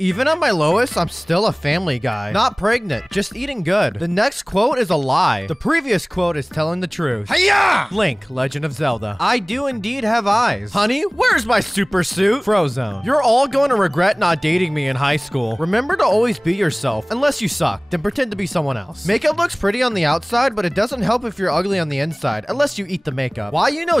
Even on my lowest, I'm still a family guy. Not pregnant, just eating good. The next quote is a lie. The previous quote is telling the truth. Hiya! Link, Legend of Zelda. I do indeed have eyes. Honey, where's my super suit? Frozone. You're all going to regret not dating me in high school. Remember to always be yourself, unless you suck, then pretend to be someone else. Makeup looks pretty on the outside, but it doesn't help if you're ugly on the inside, unless you eat the makeup. Why you no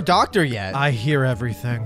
doctor yet? I hear everything.